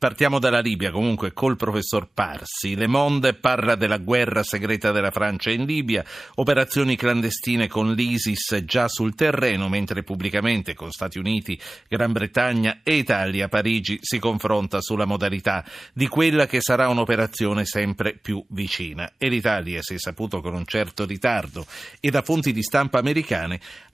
Partiamo dalla Libia comunque col professor Parsi. Le Monde parla della guerra segreta della Francia in Libia, operazioni clandestine con l'ISIS già sul terreno, mentre pubblicamente con Stati Uniti, Gran Bretagna e Italia Parigi si confronta sulla modalità di quella che sarà un'operazione sempre più vicina. E l'Italia, si è saputo con un certo ritardo e da fonti di stampa americane,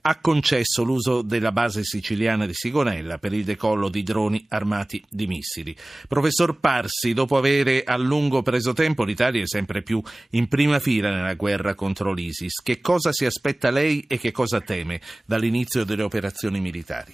ha concesso l'uso della base siciliana di Sigonella per il decollo di droni armati di missili. Professor Parsi, dopo avere a lungo preso tempo, l'Italia è sempre più in prima fila nella guerra contro l'ISIS. Che cosa si aspetta lei e che cosa teme dall'inizio delle operazioni militari?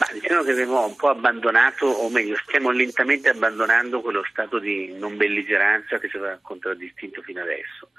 Ma diciamo che abbiamo un po' abbandonato, o meglio, stiamo lentamente abbandonando quello stato di non belligeranza che ci aveva contraddistinto fino adesso.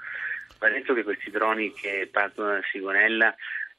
Va detto che questi droni che partono da Sigonella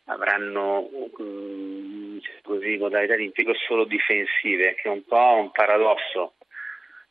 avranno um, così, modalità impiego solo difensive, che è un po' un paradosso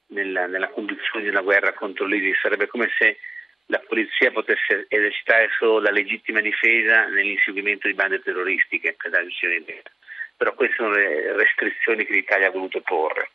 nella, nella conduzione di una guerra contro l'ISIS. Sarebbe come se la polizia potesse esercitare solo la legittima difesa nell'inseguimento di bande terroristiche, però queste sono le restrizioni che l'Italia ha voluto porre.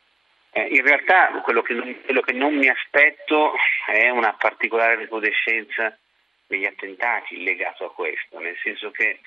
Eh, in realtà quello che, non, quello che non mi aspetto è una particolare recrudescenza degli attentati legato a questo, nel senso che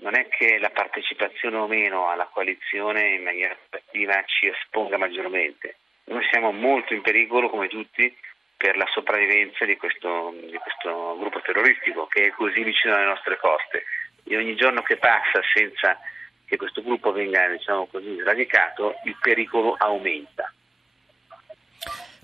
non è che la partecipazione o meno alla coalizione in maniera attiva ci esponga maggiormente. Noi siamo molto in pericolo, come tutti, per la sopravvivenza di questo, di questo gruppo terroristico che è così vicino alle nostre coste. E ogni giorno che passa senza che questo gruppo venga diciamo così, sradicato, il pericolo aumenta.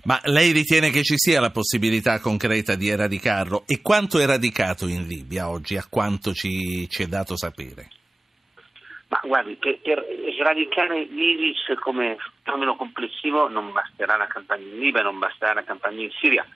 Ma lei ritiene che ci sia la possibilità concreta di eradicarlo? E quanto è radicato in Libia oggi, a quanto ci, ci è dato sapere? Ma guardi, per, per sradicare l'ISIS come fenomeno complessivo non basterà la campagna in Libia, non basterà la campagna in Siria.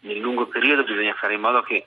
Nel lungo periodo bisogna fare in modo che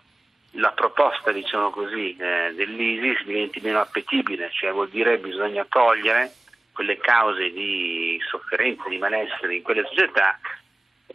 la proposta, diciamo così, eh, dell'ISIS diventi meno appetibile, cioè vuol dire che bisogna togliere quelle cause di sofferenza, di malessere in quelle società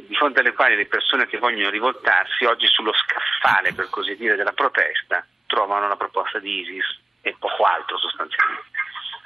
di fronte alle quali le persone che vogliono rivoltarsi oggi sullo scaffale, per così dire, della protesta, trovano la proposta di ISIS e poco altro sostanzialmente.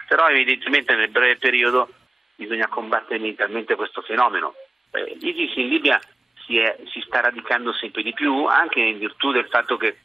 Però evidentemente nel breve periodo bisogna combattere militarmente questo fenomeno. Eh, L'ISIS in Libia si, è, si, sta radicando sempre di più, anche in virtù del fatto che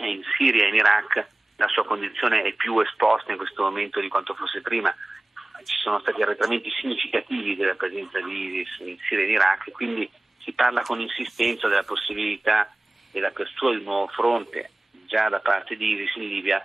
in Siria e in Iraq la sua condizione è più esposta in questo momento di quanto fosse prima ci sono stati arretramenti significativi della presenza di ISIS in Siria e in Iraq quindi si parla con insistenza della possibilità dell'apertura di un nuovo fronte già da parte di ISIS in Libia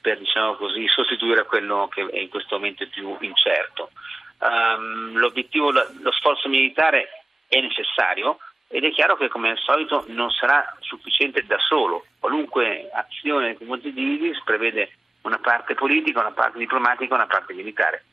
per diciamo così, sostituire quello che è in questo momento più incerto. Um, l'obiettivo, lo sforzo militare è necessario ed è chiaro che come al solito non sarà sufficiente da solo. Qualunque azione nei confronti di ISIS prevede una parte politica, una parte diplomatica e una parte militare.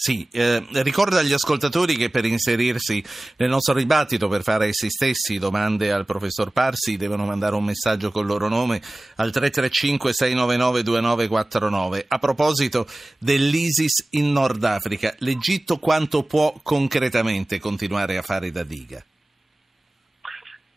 Sì, eh, ricorda agli ascoltatori che per inserirsi nel nostro dibattito, per fare essi stessi domande al professor Parsi, devono mandare un messaggio con il loro nome al 335-699-2949. A proposito dell'ISIS in Nord Africa, l'Egitto quanto può concretamente continuare a fare da diga?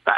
La,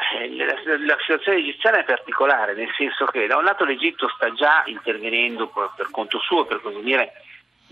situazione egiziana è particolare, nel senso che da un lato l'Egitto sta già intervenendo per conto suo, per così dire,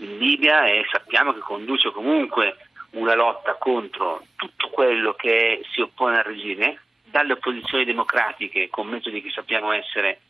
in Libia e sappiamo che conduce comunque una lotta contro tutto quello che si oppone al regime, dalle opposizioni democratiche con metodi che sappiamo essere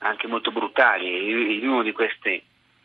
anche molto brutali. In una di queste,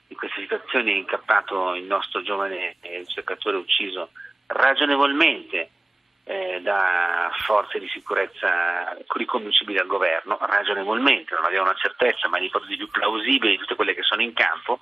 di queste situazioni è incappato il nostro giovane ricercatore ucciso ragionevolmente eh, da forze di sicurezza riconducibili al governo, ragionevolmente, non abbiamo una certezza, ma le ipotesi più plausibili di tutte quelle che sono in campo,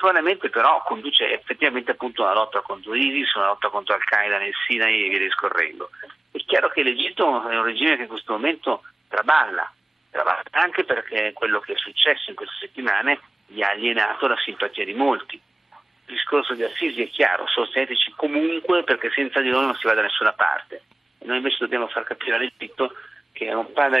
Contemporaneamente però conduce effettivamente appunto una lotta contro ISIS, una lotta contro Al-Qaeda nel Sinai e via discorrendo. È chiaro che l'Egitto è un regime che in questo momento traballa, traballa anche perché quello che è successo in queste settimane gli ha alienato la simpatia di molti. Il discorso di Assisi è chiaro, sosteneteci comunque perché senza di noi non si va da nessuna parte. Noi invece dobbiamo far capire all'Egitto che è un partner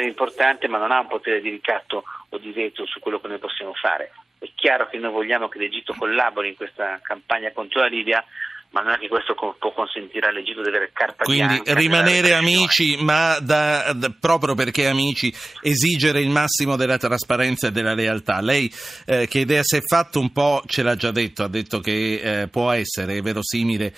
importante ma non ha un potere di ricatto o di veto su quello che noi possiamo fare. È chiaro che noi vogliamo che l'Egitto collabori in questa campagna contro la Libia, ma non è che questo può consentire all'Egitto di avere carta Quindi rimanere amici, ma da, da, proprio perché amici, esigere il massimo della trasparenza e della lealtà. Lei eh, che idea si è fatto un po', ce l'ha già detto, ha detto che eh, può essere verosimile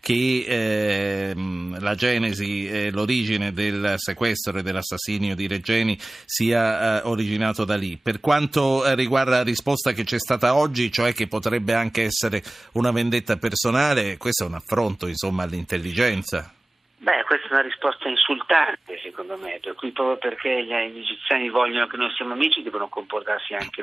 che eh, la genesi e l'origine del sequestro e dell'assassinio di Regeni sia eh, originato da lì. Per quanto eh, riguarda la risposta che c'è stata oggi, cioè che potrebbe anche essere una vendetta personale, questo è un affronto insomma, all'intelligenza. Beh, questa è una risposta insultante secondo me, per cui proprio perché gli egiziani vogliono che noi siamo amici devono comportarsi anche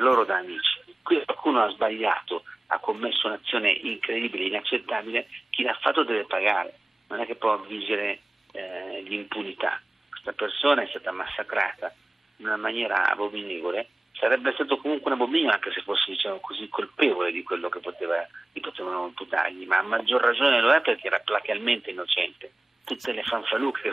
loro da amici. Qui qualcuno ha sbagliato, ha commesso un'azione incredibile, inaccettabile, chi l'ha fatto deve pagare, non è che può vigere eh, l'impunità. Questa persona è stata massacrata in una maniera abominevole sarebbe stato comunque un abominio anche se fosse diciamo così, colpevole di quello che poteva, potevano imputargli, ma a maggior ragione lo è perché era platealmente innocente. Tutte le fanfaluche che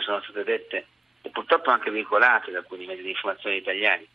sono state dette e purtroppo anche vincolate da alcuni mezzi di informazione italiani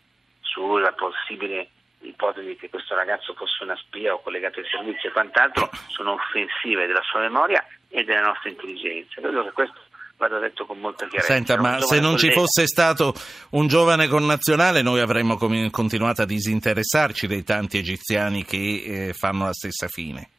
sulla possibile ipotesi che questo ragazzo fosse una spia o collegato ai servizi e quant'altro sono offensive della sua memoria e della nostra intelligenza. Credo che questo vada detto con molta chiarezza. Senta, ma se non collega. ci fosse stato un giovane connazionale noi avremmo continuato a disinteressarci dei tanti egiziani che eh, fanno la stessa fine.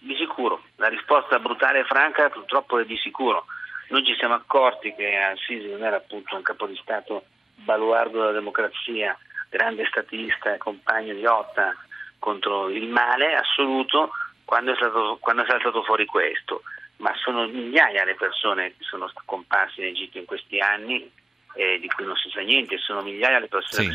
Di sicuro, la risposta brutale e franca purtroppo è di sicuro. Noi ci siamo accorti che Al-Sisi non era appunto un capo di Stato baluardo della democrazia, grande statista e compagno di lotta contro il male assoluto quando è, stato, quando è saltato fuori questo ma sono migliaia le persone che sono scomparse in Egitto in questi anni eh, di cui non si sa niente, sono migliaia le persone sì. che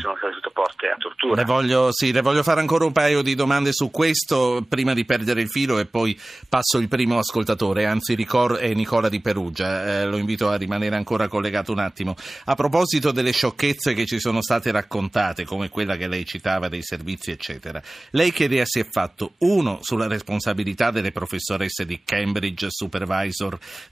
sono state sottoposte a tortura. Le voglio, sì, le voglio, fare ancora un paio di domande su questo prima di perdere il filo e poi passo il primo ascoltatore, anzi Ricor è Nicola di Perugia, eh, lo invito a rimanere ancora collegato un attimo. A proposito delle sciocchezze che ci sono state raccontate, come quella che lei citava dei servizi eccetera, lei che idea si è fatto? Uno, sulla responsabilità delle professoresse di Cambridge, supervisor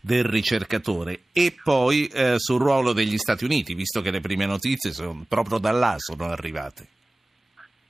del ricercatore e poi eh, sul ruolo degli Stati Uniti Uniti, visto che le prime notizie sono, proprio da là sono arrivate?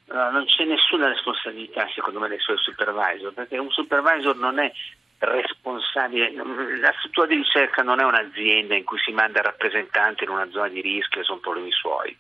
No, non c'è nessuna responsabilità secondo me dei suoi supervisor, perché un supervisor non è responsabile, la struttura di ricerca non è un'azienda in cui si manda rappresentanti in una zona di rischio e sono problemi suoi.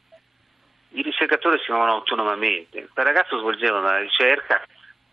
I ricercatori si muovono autonomamente. Quel ragazzo svolgeva una ricerca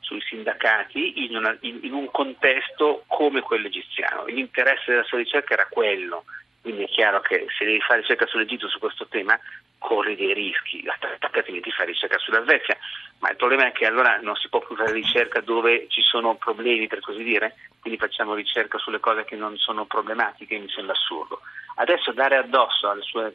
sui sindacati in, una, in, in un contesto come quello egiziano. L'interesse della sua ricerca era quello, quindi è chiaro che se devi fare ricerca sull'Egitto su questo tema corri dei rischi, altrimenti fai ricerca sulla Svezia, ma il problema è che allora non si può più fare ricerca dove ci sono problemi per così dire, quindi facciamo ricerca sulle cose che non sono problematiche, mi sembra assurdo. Adesso dare addosso al suo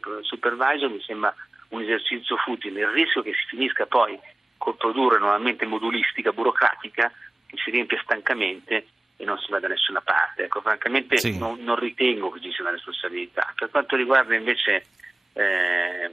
supervisor mi sembra un esercizio futile, il rischio che si finisca poi col produrre nuovamente modulistica burocratica che si riempie stancamente e non si va da nessuna parte. Ecco, francamente sì. non, non, ritengo che ci sia una responsabilità. Per quanto riguarda invece eh,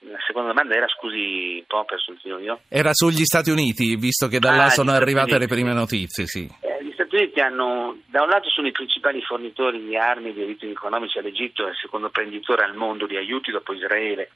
la seconda domanda era, scusi, Popper, sul io? Era sugli Stati Uniti, visto che da ah, là sono arrivate le prime notizie, sì. Eh, gli Stati Uniti hanno, da un lato sono i principali fornitori di armi e di aiuti economici all'Egitto, è il secondo prenditore al mondo di aiuti dopo Israele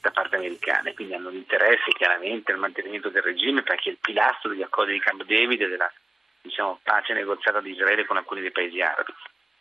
da parte americana, quindi hanno l'interesse chiaramente al mantenimento del regime perché è il pilastro degli accordi di Camp David e della diciamo, pace negoziata di Israele con alcuni dei paesi arabi.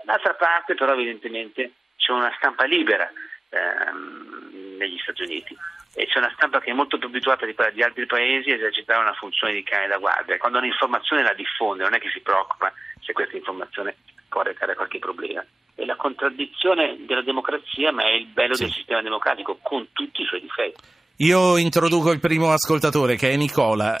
D'altra parte però evidentemente c'è una stampa libera ehm, negli Stati Uniti e c'è una stampa che è molto più abituata di quella di altri paesi a esercitare una funzione di cane da guardia. Quando un'informazione la diffonde non è che si preoccupa se questa informazione può arrecare qualche problema. È la contraddizione della democrazia, ma è il bello sì. del sistema democratico con tutti i suoi difetti. Io introduco il primo ascoltatore che è Nicola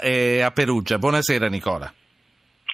è a Perugia. Buonasera Nicola.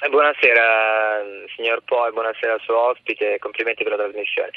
Buonasera signor Po buonasera al suo ospite, complimenti per la trasmissione.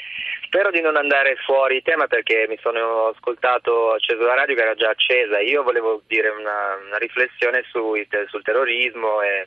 Spero di non andare fuori tema perché mi sono ascoltato, acceso la radio che era già accesa, io volevo dire una, una riflessione sui, sul terrorismo e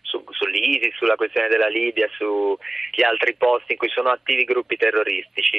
su, sull'ISIS, sulla questione della Libia, sugli altri posti in cui sono attivi gruppi terroristici.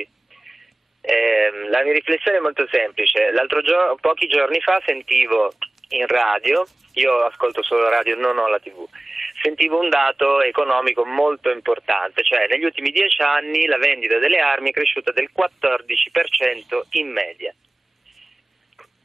Eh, la mia riflessione è molto semplice, giorno, pochi giorni fa sentivo in radio, io ascolto solo radio, non ho la tv, sentivo un dato economico molto importante, cioè negli ultimi dieci anni la vendita delle armi è cresciuta del 14% in media.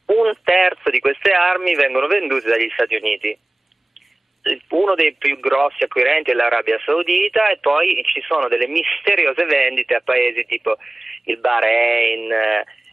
Un terzo di queste armi vengono vendute dagli Stati Uniti. uno dei più grossi acquirenti è l'Arabia Saudita e poi ci sono delle misteriose vendite a paesi tipo il Bahrain,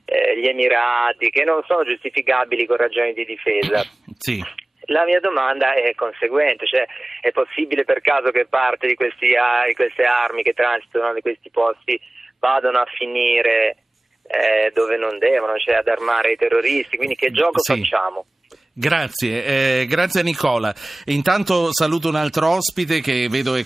eh, gli Emirati, che non sono giustificabili con ragioni di difesa. Sì. La mia domanda è conseguente, cioè è possibile per caso che parte di, questi, di queste armi che transitano da questi posti vadano a finire eh, dove non devono, cioè ad armare i terroristi, quindi che gioco sì. facciamo? Grazie, eh, grazie Nicola. Intanto saluto un altro ospite che vedo è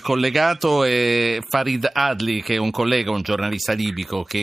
collegato, è Farid Adli, che è un collega, un giornalista libico che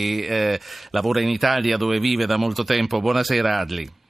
eh, lavora in Italia dove vive da molto tempo. Buonasera Adli.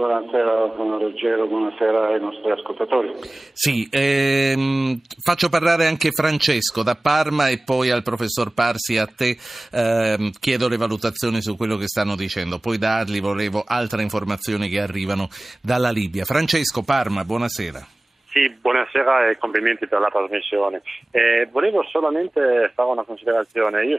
Buonasera Ruggero, buonasera ai nostri ascoltatori. Sì, ehm, faccio parlare anche Francesco da Parma e poi al professor Parsi a te ehm, chiedo le valutazioni su quello che stanno dicendo. Poi da Adli volevo altre informazioni che arrivano dalla Libia. Francesco, Parma, buonasera. Sì, buonasera e complimenti per la trasmissione. Eh, volevo solamente fare una considerazione. Io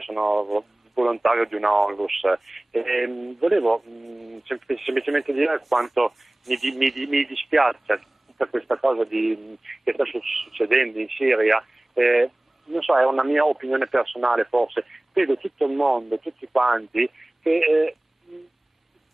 sono volontario di una Onlus. E, volevo mh, semplicemente dire quanto mi, mi, mi, dispiace tutta questa cosa di, che sta succedendo in Siria. Eh, non so, è una mia opinione personale forse. Vedo tutto il mondo, tutti quanti, che eh,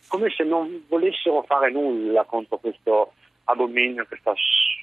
come se non volessero fare nulla contro questo abominio che sta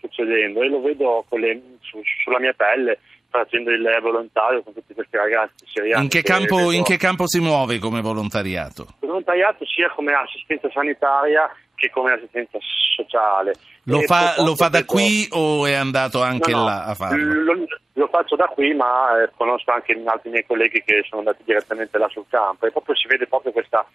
succedendo e lo vedo le, su, sulla mia pelle facendo il volontario con tutti questi ragazzi siriani. In che, campo, in che campo si muove come volontariato? Volontariato sia come assistenza sanitaria che come assistenza sociale. Lo, fa, lo fa, da qui o è andato anche no, no, là a farlo? Lo, lo, faccio da qui, ma eh, conosco anche altri miei colleghi che sono andati direttamente là sul campo e proprio si vede proprio questa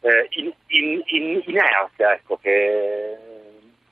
eh, in, in, in, inerzia ecco, che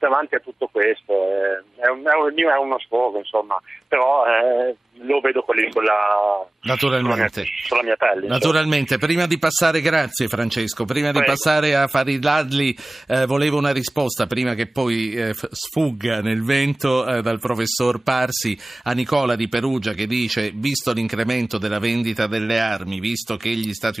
davanti a tutto questo. Eh, è un, è un, è uno sfogo, insomma, però eh, lo vedo con, con la Naturalmente. Sulla mia, pelle. Naturalmente, prima di passare, grazie Francesco, prima Prego. di passare a Farid Ladli, eh, volevo una risposta prima che poi eh, sfugga nel vento eh, dal professor Parsi a Nicola di Perugia che dice, visto l'incremento della vendita delle armi, visto che gli Stati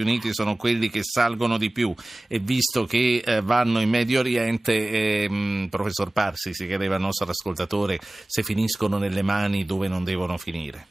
Uniti sono quelli che salgono di più e visto che eh, vanno in Medio Oriente, ehm, professor Parsi si chiedeva al nostro ascoltatore se finiscono nelle mani dove non devono finire.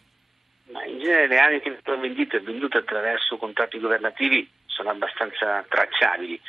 Genere le armi che vengono vendute e vendute attraverso contratti governativi sono abbastanza tracciabili.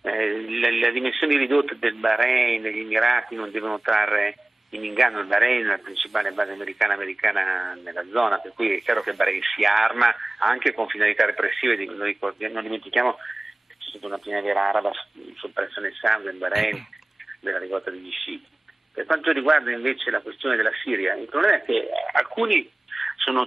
Eh, le, le, dimensioni ridotte del Bahrain, degli Emirati non devono trarre in inganno. Il Bahrain, la principale base americana americana nella zona, per cui è chiaro che il Bahrain si arma anche con finalità repressive, non dimentichiamo che c'è stata una primavera araba sul prezzo del sangue in Bahrain della rivolta degli sciiti. Per quanto riguarda invece la questione della Siria, il problema è che alcuni sono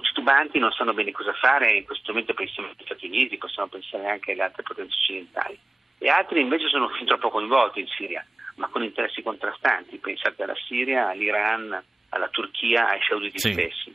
titubanti, non sanno bene cosa fare, in questo momento pensiamo agli Stati Uniti, possiamo pensare anche alle altre potenze occidentali, e altri invece sono fin troppo coinvolti in Siria, ma con interessi contrastanti, pensate alla Siria, all'Iran, alla Turchia, ai sauditi sì. stessi,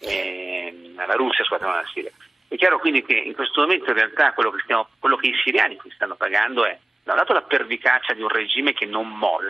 eh, alla Russia, scusate, non alla Siria. È chiaro quindi che in questo momento in realtà quello che, stiamo, quello che i siriani qui stanno pagando è da un lato la pervicacia di un regime che non molla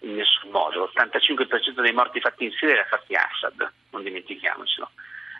in nessun modo, l'85% dei morti fatti in Siria ha fatti Assad, non dimentichiamocelo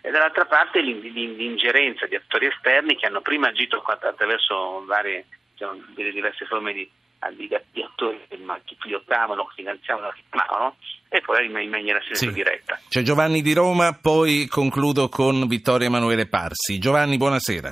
e dall'altra parte l'ingerenza di attori esterni che hanno prima agito attraverso varie, diciamo, delle diverse forme di, di, di attori che pilottavano, che finanziavano, che chiamavano e poi in maniera sempre sì. diretta. C'è Giovanni di Roma, poi concludo con Vittorio Emanuele Parsi. Giovanni, buonasera.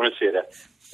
Buonasera.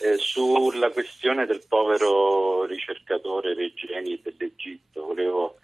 Eh, sulla questione del povero ricercatore Regeni dell'Egitto, volevo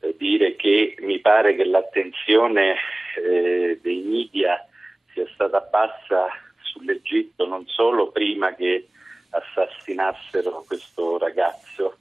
eh, dire che mi pare che l'attenzione eh, dei media sia stata bassa sull'Egitto non solo prima che assassinassero questo ragazzo,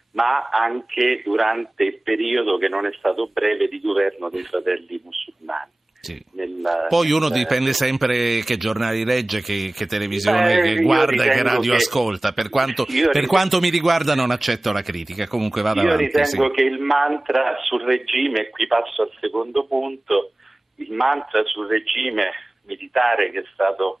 ma anche durante il periodo che non è stato breve di governo dei fratelli musulmani. Sì. Nella, Poi uno nella... dipende sempre che giornali legge, che, che televisione Beh, che guarda e che radio che... ascolta. Per quanto, per quanto, mi riguarda non accetto la critica, comunque vado io avanti. Io ritengo sì. che il mantra sul regime, e qui passo al secondo punto, il mantra sul regime militare che è stato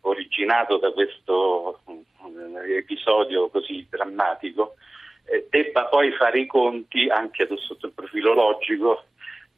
originato da questo eh, episodio così drammatico, eh, debba poi fare i conti anche sotto il profilo logico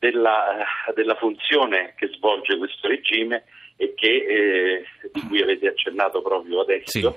della, eh, della funzione che svolge questo regime e che, eh, di cui avete accennato proprio adesso sì.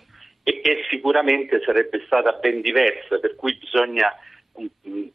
e che sicuramente sarebbe stata ben diversa, per cui bisogna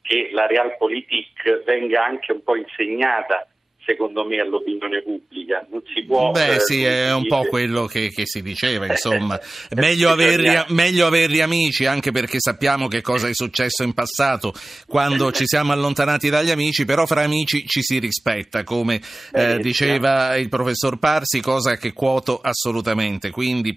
che la realpolitik venga anche un po' insegnata secondo me all'opinione pubblica. Non si può. Beh, eh, sì, è un po' quello che, che si diceva, insomma. meglio, averli, meglio, averli, amici, anche perché sappiamo che cosa è successo in passato quando ci siamo allontanati dagli amici, però fra amici ci si rispetta, come eh, diceva il professor Parsi, cosa che quoto assolutamente. Quindi,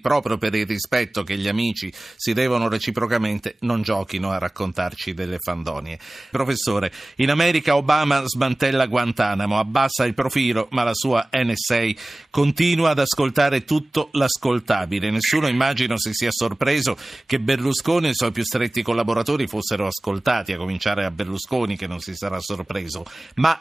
proprio per il rispetto che gli amici si devono reciprocamente, non giochino a raccontarci delle fandonie. Professore, in America Obama smantella Guantanamo, abbassa abbassa il profilo, ma la sua NSA continua ad ascoltare tutto l'ascoltabile. Nessuno immagino si sia sorpreso che Berlusconi e i suoi più stretti collaboratori fossero ascoltati, a cominciare da Berlusconi che non si sarà sorpreso, ma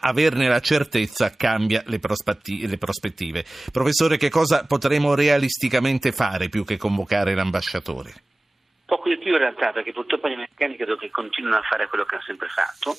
averne la certezza cambia le, le prospettive. Professore, che cosa potremo realisticamente fare più che convocare l'ambasciatore? Poco di più in realtà, perché purtroppo gli americani credo che continuino a fare quello che hanno sempre fatto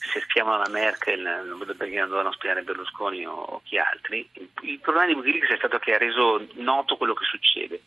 se schiamano la Merkel non vedo perché non dovevano spiare Berlusconi o, o chi altri. Il, il problema di Wikileaks è stato che ha reso noto quello che succede.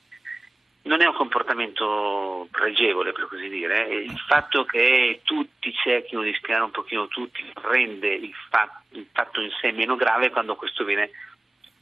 Non è un comportamento pregevole, per così dire. Il fatto che tutti cerchino di spiare un pochino tutti rende il fatto, il fatto in sé meno grave quando questo viene,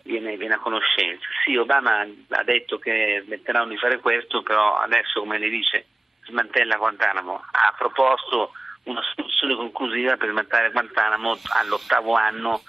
viene, viene, a conoscenza. Sì, Obama ha detto che smetteranno di fare questo, però adesso, come le dice, smantella Guantanamo. Ha proposto una soluzione conclusiva per smattare Guantanamo all'ottavo anno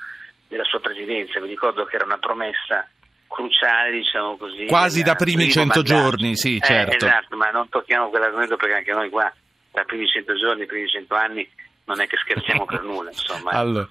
della sua presidenza. Vi ricordo che era una promessa cruciale, diciamo così. Quasi da primi cento giorni, sì, eh, certo. Esatto, ma non tocchiamo quell'argomento perché anche noi qua, da primi cento giorni, primi cento anni, non è che scherziamo per nulla, insomma. Allora,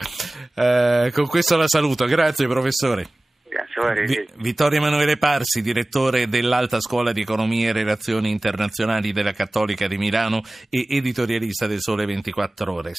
eh, con questo la saluto, grazie professore. Vi, Vittorio Emanuele Parsi, direttore dell'Alta Scuola di Economia e Relazioni Internazionali della Cattolica di Milano e editorialista del Sole 24 Ore.